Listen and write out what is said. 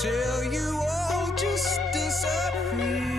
Tell you all just disagree.